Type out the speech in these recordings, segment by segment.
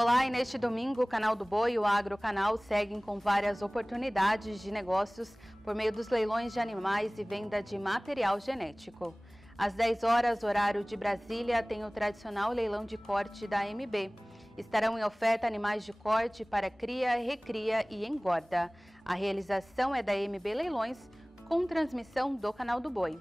Olá, e neste domingo o canal do Boi e o Agro Canal seguem com várias oportunidades de negócios por meio dos leilões de animais e venda de material genético. Às 10 horas, horário de Brasília, tem o tradicional leilão de corte da MB. Estarão em oferta animais de corte para cria, recria e engorda. A realização é da MB Leilões, com transmissão do canal do Boi.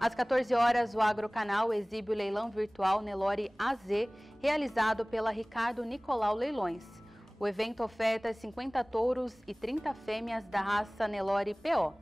Às 14 horas, o Agrocanal exibe o leilão virtual Nelore AZ, realizado pela Ricardo Nicolau Leilões. O evento oferta 50 touros e 30 fêmeas da raça Nelore PO.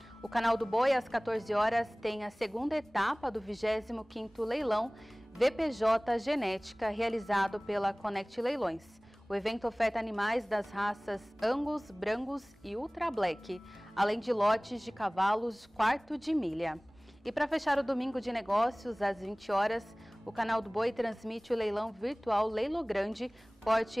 O canal do Boi, às 14 horas, tem a segunda etapa do 25º leilão VPJ Genética, realizado pela Connect Leilões. O evento oferta animais das raças Angus, Brangus e Ultra Black, além de lotes de cavalos quarto de milha. E para fechar o domingo de negócios, às 20 horas, o canal do Boi transmite o leilão virtual Leilo Grande Corte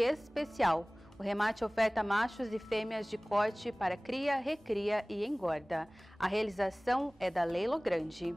Especial. O remate oferta machos e fêmeas de corte para cria, recria e engorda. A realização é da Leilo Grande.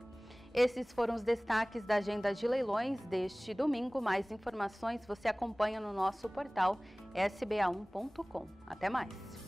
Esses foram os destaques da agenda de leilões deste domingo. Mais informações você acompanha no nosso portal sba1.com. Até mais!